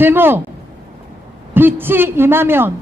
제목 빛이 임하면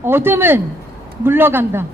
어둠은 물러간다.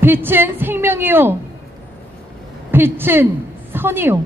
빛은 생명이요. 빛은 선이요.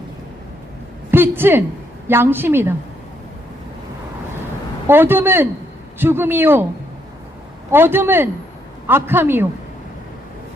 빛은 양심이다. 어둠은 죽음이요. 어둠은 악함이요.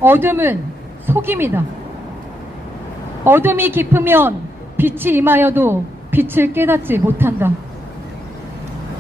어둠은 속임이다. 어둠이 깊으면 빛이 임하여도 빛을 깨닫지 못한다.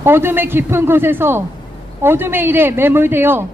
어둠의 깊은 곳에서 어둠의 일에 매몰되어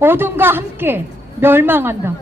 어둠과 함께 멸망한다.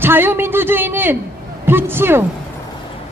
자유민주주의는 빛이요.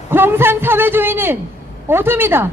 공산사회주의는 어둠이다.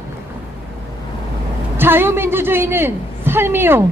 자유민주주의는 삶이요.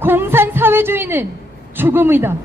공산사회주의는 죽음이다.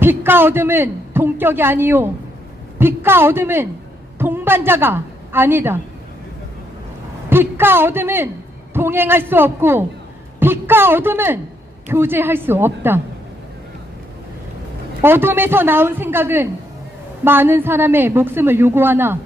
빛과 어둠은 동격이 아니요. 빛과 어둠은 동반자가 아니다. 빛과 어둠은 동행할 수 없고 빛과 어둠은 교제할 수 없다. 어둠에서 나온 생각은 많은 사람의 목숨을 요구하나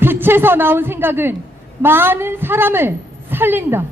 빛에서 나온 생각은 많은 사람을 살린다.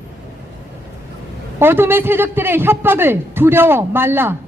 어둠의 세력들의 협박을 두려워 말라.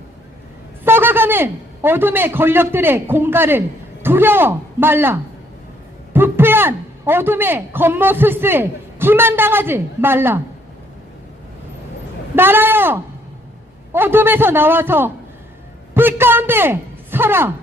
썩어가는 어둠의 권력들의 공갈을 두려워 말라. 부패한 어둠의 겉모술수에 기만당하지 말라. 나라여, 어둠에서 나와서 빛 가운데 서라.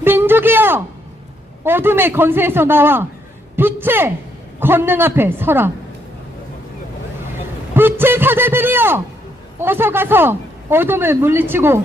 민족이여, 어둠의 건세에서 나와 빛의 권능 앞에 서라. 빛의 사자들이여, 어서 가서 어둠을 물리치고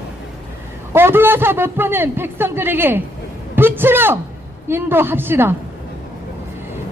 어두워서 못 보는 백성들에게 빛으로 인도합시다.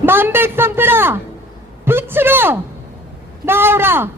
만백성들아, 빛으로 나오라.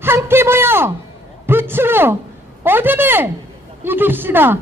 함께 모여 빛으로 어둠을 이깁시다.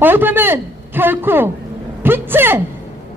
어둠은 결코 빛을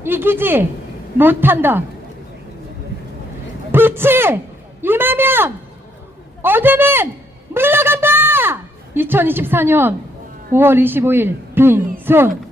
이기지 못한다. 빛이 임하면 어둠은 물러간다! 2024년 5월 25일 빈손